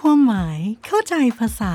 ความหมายเข้าใจภาษา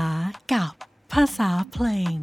กับภาษาเพลง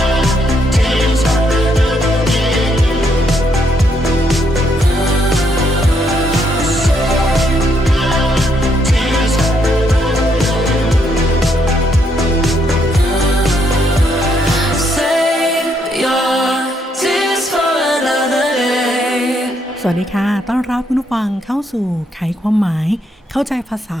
ไขความหมาย เข้าใจภาษา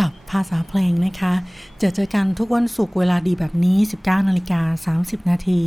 กับภาษาเพลงนะคะ จะเจอกันทุกวันศุกร์เวลาดีแบบนี้ 19นาฬิกา30 นาที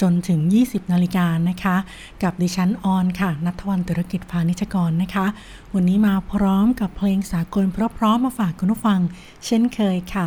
จนถึง 20นาฬิกานะคะ กับดิฉันออนค่ะ นัทวันตุรกิจพานิชกรนะคะ วันนี้มาพร้อมกับเพลงสากลเพราะๆมาฝากคุณผู้ฟัง เช่นเคยค่ะ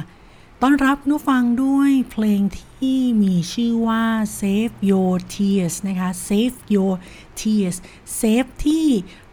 ต้อนรับคุณผู้ฟังด้วยเพลงที่มีชื่อว่า Save Your Tears นะคะ Save Your Tears Save ที่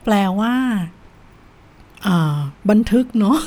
แปลว่า บันทึกเนาะ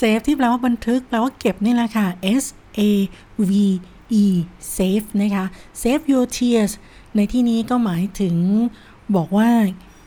Save ที่แปลว่าบันทึก แปลว่าเก็บนี่แหละค่ะ S A V E Save นะคะ Save Your Tears ในที่นี้ก็หมายถึงบอกว่า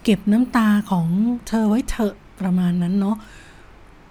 เก็บน้ำตาของเธอไว้เถอะประมาณนั้นเนาะ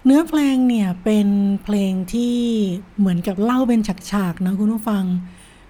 เนื้อเพลงเนี่ยเป็นเพลงที่เหมือนกับเล่าเป็นฉากๆนะคุณผู้ฟัง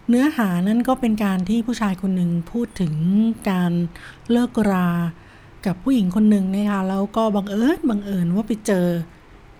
เนื้อหานั้นก็เป็นการที่ผู้ชายคนหนึ่งพูดถึงการเลิกรา กับผู้หญิงคนหนึ่งนะคะแล้วก็บังเอิญบังเอิญว่าไปเจอ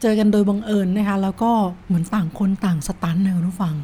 เจอกันโดยบังเอิญนะคะแล้วก็เหมือนต่างคนต่างสตันนะคุณผู้ฟัง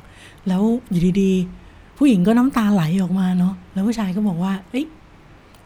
แล้วอยู่ดีๆ ผู้หญิงก็น้ำตาไหลออกมาเนาะแล้วผู้ชายก็บอกว่าเอ้ย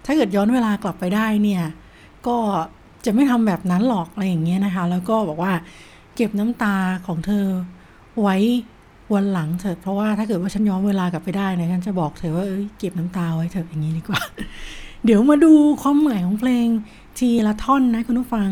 ถ้าเกิดย้อนเวลากลับไปได้เนี่ยก็จะไม่ทำแบบนั้นหรอกอะไรอย่างเงี้ยนะคะ แล้วก็บอกว่าเก็บน้ำตาของเธอไว้วันหลังเถอะเพราะว่าถ้าเกิดว่าฉันย้อนเวลากลับไปได้เนี่ยฉันจะบอกเธอว่าเอ้ยเก็บน้ำตาไว้เถอะอย่างนี้ดีกว่า เดี๋ยวมาดูความหมายของเพลงทีละท่อนนะคุณผู้ฟัง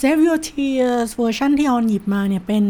Save Your Tears เวอร์ชันที่ออนหยิบมาเนี่ยเป็น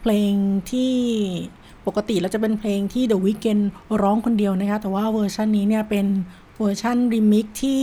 เพลงที่ปกติแล้วจะเป็นเพลงที่ The Weeknd ร้องคนเดียวนะคะ แต่ว่าเวอร์ชันนี้เนี่ยเป็นเวอร์ชันรีมิกที่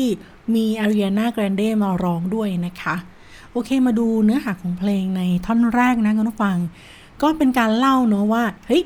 มีอารีอานาแกรนเดมาร้องด้วยนะคะ โอเคมาดูเนื้อหาของเพลงในท่อนแรกนะคุณผู้ฟัง ก็เป็นการเล่าเนาะว่า เฮ้ย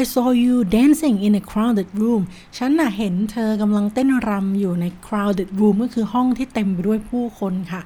I saw you dancing in a crowded room ฉันน่ะเห็นเธอกำลังเต้นรำอยู่ใน crowded room ก็คือห้องที่เต็มไปด้วยผู้คนค่ะ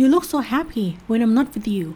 You look so happy when I'm not with you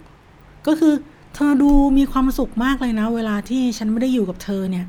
ก็คือเธอดูมีความสุขมากเลยนะ เวลาที่ฉันไม่ได้อยู่กับเธอเนี่ย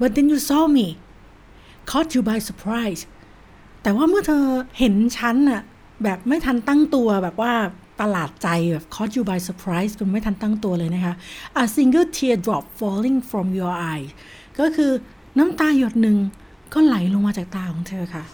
but then you saw me caught you by surprise แต่ว่าเมื่อเธอเห็นฉันน่ะแบบไม่ทันตั้งตัวแบบว่า ประหลาดใจแบบ caught you by surprise จนไม่ทันตั้งตัวเลยนะคะ a single tear drop falling from your eye ก็คือน้ำตาหยดหนึ่งก็ไหลลงมาจากตาของเธอค่ะ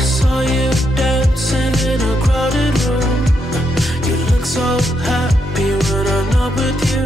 I saw you dancing in a crowded room. You look so happy when I'm not with you.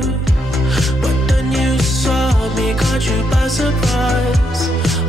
But then you saw me, caught you by surprise.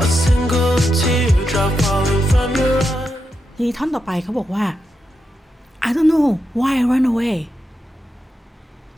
A single teardrop falling from your eye. ทีนี้ท่อนต่อไปเขาบอกว่า I don't know why I run away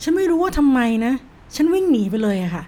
ฉันไม่รู้ว่าทำไมนะ ฉันวิ่งหนีไปเลยอะค่ะ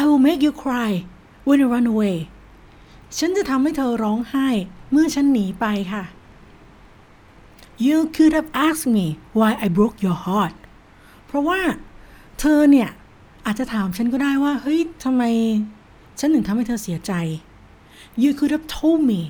I will make you cry when you run away ฉันจะทำให้เธอร้องไห้เมื่อฉันหนีไปค่ะ You could have asked me why I broke your heart เพราะว่าเธอเนี่ย อาจจะถามฉันก็ได้ว่า เฮ้ยทำไม ฉันถึงทำให้เธอเสียใจ You could have told me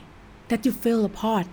that you fell apart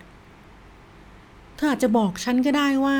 ธออาจจะบอกฉันก็ได้ว่า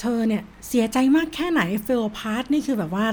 เธอเนี่ยเสียใจมากแค่ไหน fell apart นี่คือแบบว่า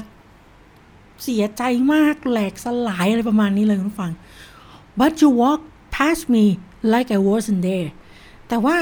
เสียใจมากแหลกสลายอะไรประมาณนี้เลยคุณฟัง but you walk past me like I wasn't there แต่ว่า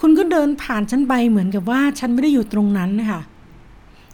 คุณก็เดินผ่านฉันไปเหมือนกับว่าฉันไม่ได้อยู่ตรงนั้นนะคะ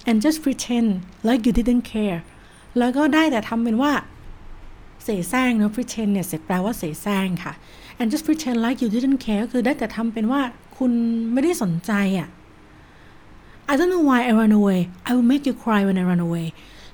and just pretend like you didn't care แล้วก็ได้แต่ทำเป็นว่า เสแสร้งเนะ pretend เนี่ยเสร็จแปลว่าเสแสร้งค่ะ and just pretend like you didn't care ก็คือได้แต่ทำเป็นว่า คุณไม่ได้สนใจอะ I don't know why I run away I will make you cry when I run away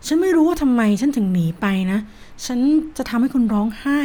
ฉันไม่รู้ว่าทำไมฉันถึงหนีไปนะ ฉันจะทำให้คุณร้องไห้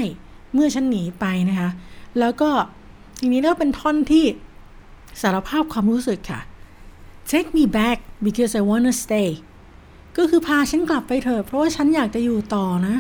เมื่อฉันหนีไปนะคะ แล้วก็ทีนี้ก็เป็นท่อนที่สารภาพความรู้สึกค่ะ Take me back because I wanna stay ก็คือพาฉันกลับไปเถอะเพราะว่าฉันอยากจะอยู่ต่อนะ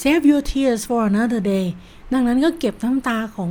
Save your tears for another day ดังนั้นก็เก็บน้ำตาของ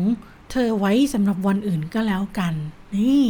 เธอไว้สำหรับวันอื่นก็แล้วกัน นี่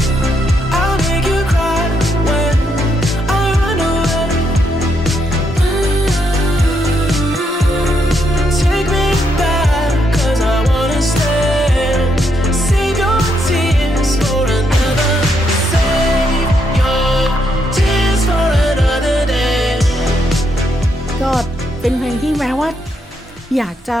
จะ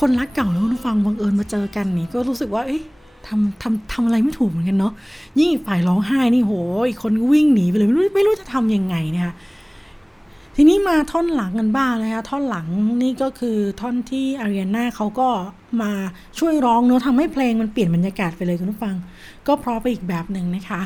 คนรักเก่าแล้วคุฟังบังเอิญมาเจอกันนี่ก็รู้สึกว่าเอ๊ะทำทำทำอะไรไม่ถูกเหมือนกันเนาะยิ่งฝ่ายร้องไห้นี่โหอีกคนก็วิ่งหนีไปเลยไม่รู้ไม่รู้จะทำยังไงเนะคะทีนี้มาท่อนหลังกันบ้างนะคะท่อนหลังนี่ก็คือท่อนที่อารีนาเขาก็มาช่วยร้องเนาะทำให้เพลงมันเปลี่ยนบรรยากาศไปเลยคุณผู้ฟัง ก็เพราะไปอีกแบบหนึ่งนะคะ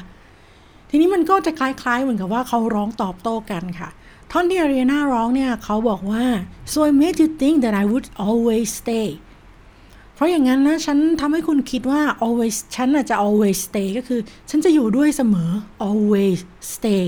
ทีนี้มันก็จะคล้ายๆเหมือนกับว่าเขาร้องตอบโต้กันค่ะ ท่อนที่อารีนาร้องเนี่ยเขาบอกว่า so I made you think that I would always stay เพราะอย่างนั้นนะฉันทำให้คุณคิดว่า always ฉันอาจจะ always stay ก็คือ ฉันจะอยู่ด้วยเสมอ always stay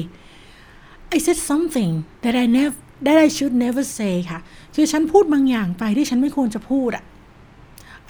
I said something that I never that I should never say ค่ะ คือฉันพูดบางอย่างไปที่ฉันไม่ควรจะพูดอะ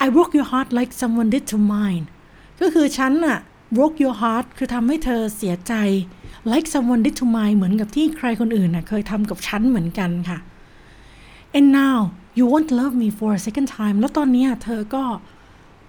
I broke your heart like someone did to mine ก็คือฉันอะ broke your heart คือทำให้เธอเสียใจ like someone did to mine เหมือนกับที่ใครคนอื่นน่ะเคยทำกับฉันเหมือนกันค่ะ and now you won't love me for a second time แล้วตอนนี้เธอก็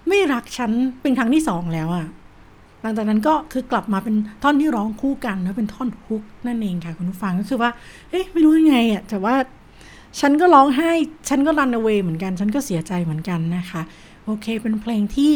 ไม่รักฉันเป็นครั้งที่สองแล้วอะหลังจากนั้นก็คือกลับมาเป็นท่อนที่ร้องคู่กันแล้วเป็นท่อนฮุกนั่นเองค่ะคุณผู้ฟังก็คือว่า เอ๊ะไม่รู้ยังไงอะแต่ว่าฉันก็ร้องไห้ ฉันก็รัน away เหมือนกัน ฉันก็เสียใจเหมือนกันนะคะ โอเค เป็นเพลงที่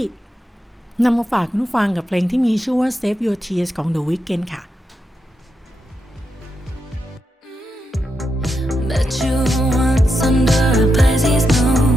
นำมาฝากคุณผู้ฟังกับเพลงที่มีชื่อว่า Save Your Tears ของ The Weeknd ค่ะ Met you once under a Pisces moon.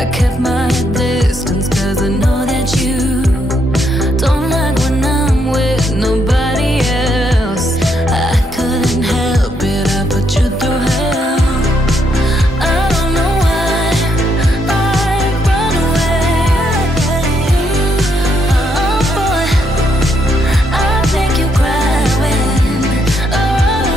I kept my distance cause I know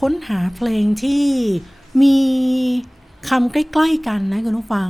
ค้นหาเพลงที่มีคำใกล้ ๆ กันนะคุณผู้ฟัง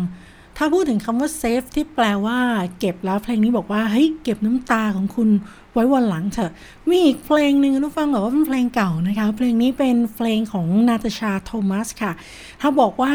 ถ้าพูดถึงคำว่า safe ที่แปลว่า เก็บแล้วเพลงนี้บอกว่าเฮ้ยเก็บน้ำตาของคุณไว้วันหลังเถอะ มีอีกเพลงหนึ่งคุณผู้ฟังบอกว่าเป็นเพลงเก่านะคะ เพลงนี้เป็นเพลงของนาตาชาโทมัสค่ะ ถ้าบอกว่า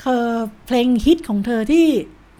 เธอเพลงฮิตของเธอที่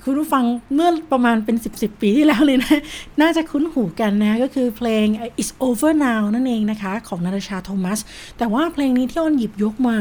คุณผู้ฟังเมื่อประมาณเป็น 10บสปีที่แล้วเลยนะ น่าจะคุ้นหูกันนะ ก็คือเพลง It's Over Now นั่นเองนะคะ ของนาตาชาโทมัส แต่ว่าเพลงนี้ที่อ้นหยิบยกมา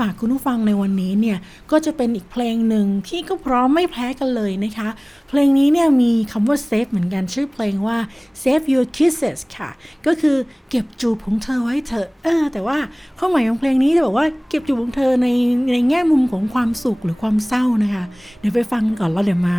ฝากคุณผู้ฟังในวันนี้เนี่ยก็จะเป็นอีกเพลงหนึ่งที่ก็พร้อมไม่แพ้กันเลยนะคะ เพลงนี้เนี่ยมีคำว่า save เหมือนกันชื่อเพลงว่า save your kisses ค่ะ ก็คือเก็บจูบของเธอไว้เถอะเออแต่ว่าความหมายของเพลงนี้จะบอกว่าเก็บจูบของเธอในในแง่มุมของความสุขหรือความเศร้านะคะเดี๋ยวไปฟังกันก่อนแล้วเดี๋ยวมา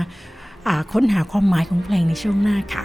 อ่าค้นหาความหมายของเพลงในช่วงหน้าค่ะ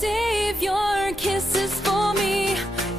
Save your kisses for me.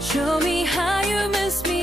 Show me how you miss me.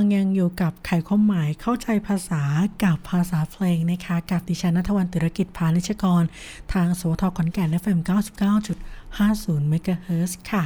ฟังยังอยู่กับไขความหมายเข้าใจภาษากับภาษาเพลงนะคะ กับดิฉันนัทวันติรกิจพานิชกร ทางสวทขอนแก่น FM 99.50 MHz ค่ะ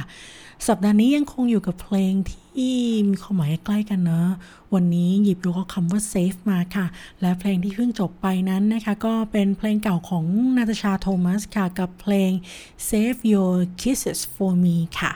สัปดาห์นี้ยังคงอยู่กับเพลงที่มีความหมายใกล้กันเนอะวันนี้หยิบยกคำว่า safe มาค่ะ และเพลงที่เพิ่งจบไปนั้นนะคะ ก็เป็นเพลงเก่าของนาตาชาโทมัสค่ะ กับเพลง save your kisses for me ค่ะ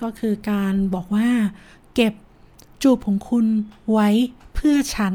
ก็คือการบอกว่าเก็บ จูบของคุณไว้เพื่อฉัน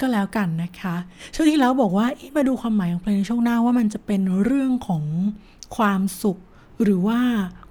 ก็แล้วกันนะคะ ช่วงที่แล้วบอกว่ามาดูความหมายของเพลงในช่วงหน้าว่ามันจะเป็นเรื่องของความสุข หรือว่า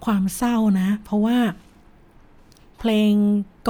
ความเศร้านะ เพราะว่า เพลง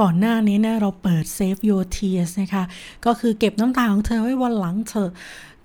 ก่อนหน้านี้เนี่ยเราเปิด Save Your Tears นะคะ ก็คือเก็บน้ำตาของเธอไว้วันหลังเธอ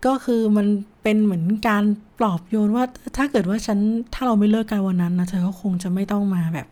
ก็คือมันเป็นเหมือนการปลอบโยนว่าถ้าเกิดว่าฉันถ้าเราไม่เลิกกันวันนั้นนะเธอก็คงจะไม่ต้องมาแบบ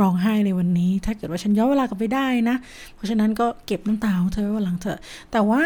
ร้องไห้ในวันนี้ ถ้าเกิดว่าฉันย้อนเวลากลับไปได้นะ เพราะฉะนั้นก็เก็บน้ำตาของเธอไว้วันหลังเธอแต่ว่า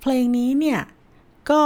เพลงนี้เนี่ยก็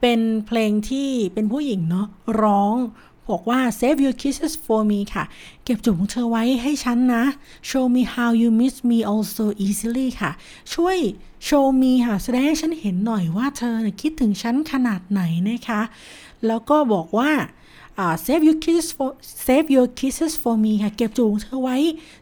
เป็นเพลงที่เป็นผู้หญิงเนาะร้อง บอกว่า save your kisses for me ค่ะ เก็บจูบของเธอไว้ให้ฉันนะ show me how you miss me also easily ค่ะ ช่วย show me ค่ะ แสดงให้ฉันเห็นหน่อยว่าเธอคิดถึงฉันขนาดไหนนะคะ แล้วก็บอกว่า save your kisses for save your kisses for me ค่ะ เก็บจูงเธอไว้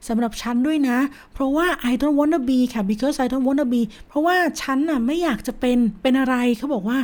สำหรับฉันด้วยนะ เพราะว่า I don't wanna be ค่ะ because I don't wanna be เพราะว่าฉันน่ะไม่อยากจะเป็น เป็นอะไรเขาบอกว่า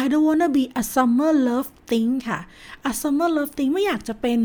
I don't wanna be a summer love thing ค่ะ a summer love thing ไม่อยากจะเป็น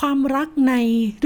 ความรักใน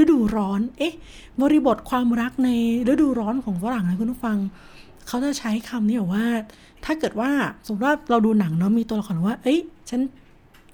ฤดูร้อน เอ๊ะ บริบทความรักในฤดูร้อนของฝรั่งนะคุณผู้ฟัง เขาจะใช้คำนี้ว่า ถ้าเกิดว่าสมมติว่าเราดูหนังเนาะมีตัวละครว่า เอ้ย ฉัน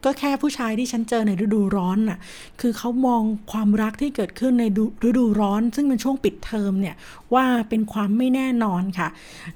ก็แค่ผู้ชายที่ฉันเจอในฤดูร้อนน่ะคือเขามองความรักที่เกิดขึ้นในฤดูร้อน ซึ่งเป็นช่วงปิดเทอมเนี่ยว่าเป็นความไม่แน่นอนค่ะ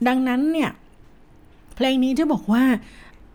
ดังนั้นเนี่ยเพลงนี้ที่บอกว่า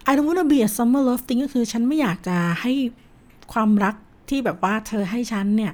I don't wanna be a summer love thing ก็คือฉันไม่อยากจะให้ความรักที่แบบว่าเธอให้ฉันเนี่ย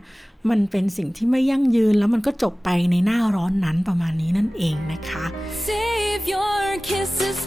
มันเป็นสิ่งที่ไม่ยั่งยืนแล้วมันก็จบไปในหน้าร้อนนั้นประมาณนี้นั่นเองนะคะ Save your kisses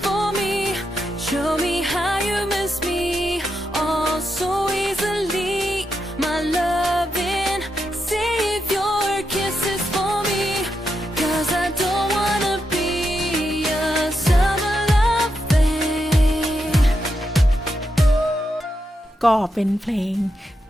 ก็เป็นเพลง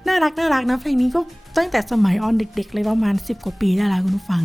น่ารักน่ารักนะเพลงนี้ก็ตั้งแต่สมัยออนเด็ก ๆ เลยประมาณ 10 กว่าปีได้แล้วคุณผู้ฟัง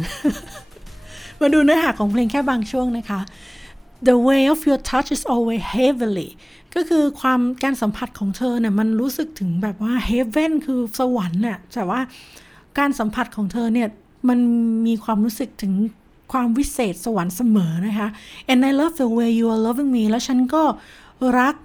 มาดูเนื้อหาของเพลงแค่บางช่วงนะคะ The way of your touch is always heavenly ก็คือความการสัมผัสของเธอเนี่ยมันรู้สึกถึงแบบว่า heaven คือสวรรค์น่ะแต่ว่าการสัมผัสของเธอเนี่ยมันมีความรู้สึกถึงความวิเศษสวรรค์เสมอนะคะ and I love the way you are loving me แล้วฉันก็รัก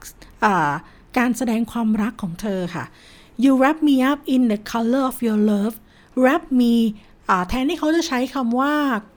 อ่า การแสดงความรักของเธอค่ะ you wrap me up in the color of your love wrap me แทนที่เขาจะใช้คำว่า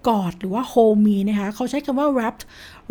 กอดหรือว่า hold me นะคะ เขาใช้คำว่า wrap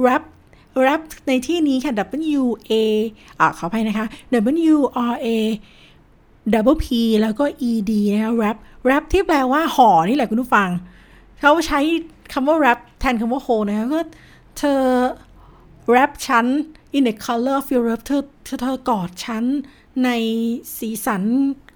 wrap wrap ในที่นี้ค่ะ W A อ่าขออภัยนะคะ W R A double P แล้วก็ E D นะคะ wrap wrap ที่แปลว่าห่อนี่แหละคุณผู้ฟัง เขาใช้คำว่า wrap แทนคำว่า hold นะคะก็เธอ wrap ฉัน in the color of your love เธอเธอเธอกอดฉันในสีสัน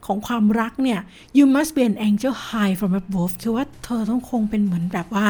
ของความรักเนี่ย you must be an angel high from above คือว่าเธอต้องคงเป็นเหมือนแบบว่า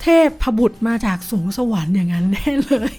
เทพพบุตรมาจากสูงสวรรค์อย่างนั้นแน่เลย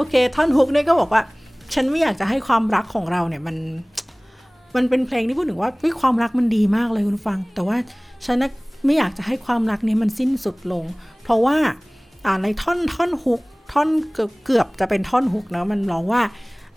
อเค ท่อนฮุกเนี่ยก็บอกว่า ฉันไม่อยากจะให้ความรักของเราเนี่ยมัน มันเป็นเพลงที่พูดถึงว่าเฮ้ยความรักมันดีมากเลยคุณฟัง แต่ว่าฉันไม่อยากจะให้ความรักนี้มันสิ้นสุดลง เพราะว่าอ่าในท่อนท่อนฮุกท่อนเกือบเกือบจะเป็นท่อนฮุกนะมันร้องว่า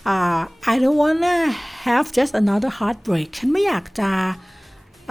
อ่า I don't wanna have just another heartbreak ฉันไม่อยากจะ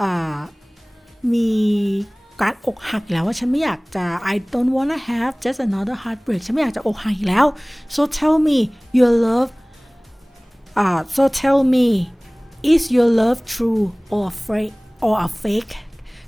อ่ามี การอกหักแล้วว่าฉันไม่อยากจะ I don't wanna have just another heartbreak ฉันไม่อยากจะอกหักอีกแล้ว so tell me your love uh, so tell me is your love true or fake or a fake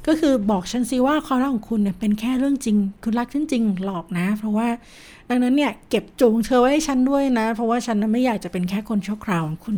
ก็คือบอกฉันสิว่าความรักของคุณเนี่ยเป็นแค่เรื่องจริง คุณรักฉันจริงหรอกนะ เพราะว่าดังนั้นเนี่ยเก็บจูงเธอไว้ให้ฉันด้วยนะ เพราะว่าฉันไม่อยากจะเป็นแค่คนชั่วคราวของคุณ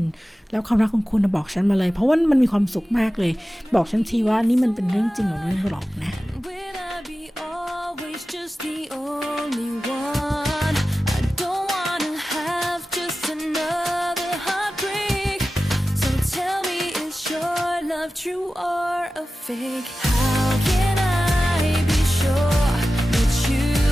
แล้วความรักของคุณบอกฉันมาเลย เพราะว่ามันมีความสุขมากเลย บอกฉันทีว่านี่มันเป็นเรื่องจริงหรือเรื่องหลอกนะ Will I be always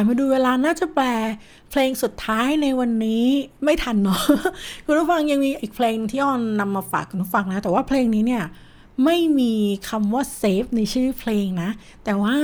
หันมาดูเวลาน่าจะแปล เพลงสุดท้ายในวันนี้ไม่ทันเนาะคุณผู้ฟังยังมีอีกเพลงที่ออนนำมาฝากคุณผู้ฟังนะ แต่ว่าเพลงนี้เนี่ยไม่มีคำว่าเซฟในชื่อเพลงนะ แต่ว่า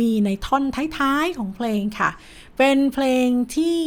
มีในท่อนท้ายๆของเพลงค่ะ เป็นเพลงที่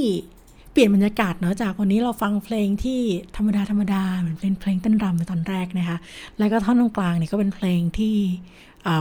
เปลี่ยนบรรยากาศเนาะจากวันนี้เราฟังเพลงที่ธรรมดาธรรมดาเหมือนเป็นเพลงเต้นรำในตอนแรกนะคะ แล้วก็ท่อนตรงกลางเนี่ยก็เป็นเพลงที่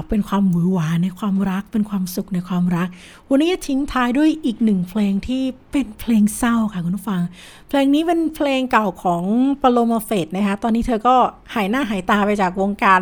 เป็นความหวือหวาในความรัก เป็นความสุขในความรัก วันนี้จะทิ้งท้ายด้วยอีกหนึ่งเพลงที่เป็นเพลงเศร้าค่ะคุณผู้ฟัง เพลงนี้เป็นเพลงเก่าของปโลมาเฟตนะคะตอนนี้เธอก็หายหน้าหายตาไปจากวงการ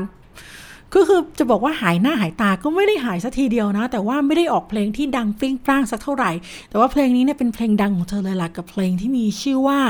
ก็คือจะบอกว่าหายหน้าหายตาก็ไม่ได้หายสักทีเดียวนะ แต่ว่าไม่ได้ออกเพลงที่ดังปริ้งปร้างสักเท่าไหร่ แต่ว่าเพลงนี้เนี่ยเป็นเพลงดังของเธอเลยล่ะกับเพลงที่มีชื่อว่า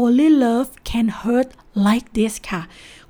Only Love Can Hurt Like This ค่ะ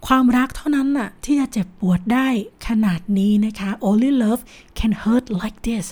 ความรักเท่านั้นน่ะที่จะเจ็บปวดได้ขนาดนี้นะคะ Only Love Can Hurt Like This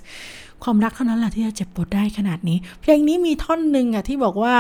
ความรักเท่านั้นแหละที่จะเจ็บปวดได้ขนาดนี้ เพลงนี้มีท่อนหนึ่งอะที่บอกว่า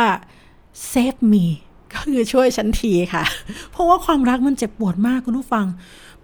save me ก็คือช่วยฉันทีค่ะ เพราะว่าความรักมันเจ็บปวดมากคุณผู้ฟัง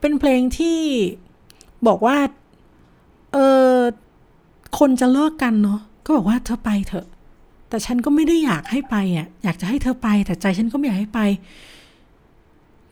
เป็นเพลงที่บอกว่า เออคนจะเลิกกันเนาะ ก็บอกว่าเธอไปเถอะ แต่ฉันก็ไม่ได้อยากให้ไปอะ อยากจะให้เธอไป แต่ใจฉันก็ไม่อยากให้ไป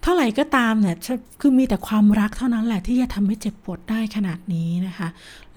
ท่าไหร่ก็ตามเนี่ยฉันคือมีแต่ความรักเท่านั้นแหละที่จะทำให้เจ็บปวดได้ขนาดนี้นะคะ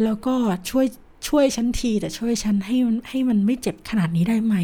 แล้วก็ช่วยช่วยฉันทีแต่ช่วยฉันให้มันให้มันไม่เจ็บขนาดนี้ได้ไหม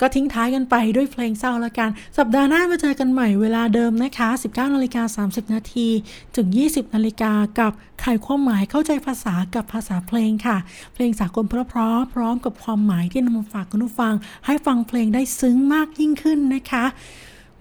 ก็ทิ้งท้ายกันไปด้วยเพลงเศร้าละกัน สัปดาห์หน้ามาเจอกันใหม่เวลาเดิมนะคะ 19นาฬิกา30 นาที ถึง 20นาฬิกากับไขความหมายเข้าใจภาษากับภาษาเพลงค่ะ เพลงสากลเพราะๆพร้อมกับความหมายที่นำมาฝากคุณผู้ฟัง ให้ฟังเพลงได้ซึ้งมากยิ่งขึ้นนะคะ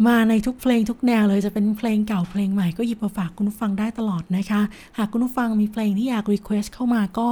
มาในทุกเพลงทุกแนวเลยจะเป็นเพลงเก่าเพลงใหม่ก็หยิบมาฝากคุณผู้ฟังได้ตลอดนะคะ หากคุณผู้ฟังมีเพลงที่อยาก request เข้ามาก็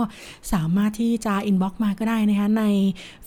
สามารถที่จะ inbox มาก็ได้นะคะใน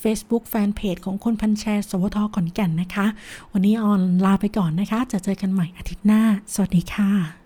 Facebook Fanpage ของคนพันธุ์แชร์ สวท.ขอนแก่นนะคะ วันนี้ออนลาไปก่อนนะคะ จะเจอกันใหม่อาทิตย์หน้า สวัสดีค่ะ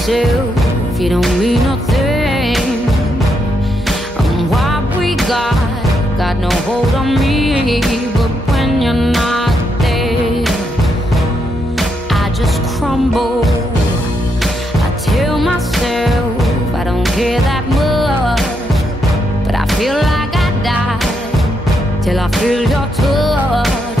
I feel your touch.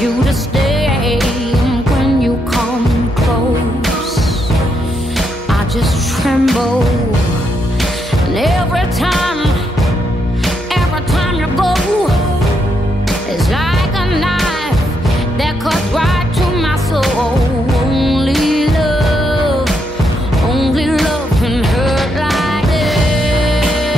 You to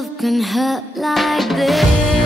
love can hurt like this.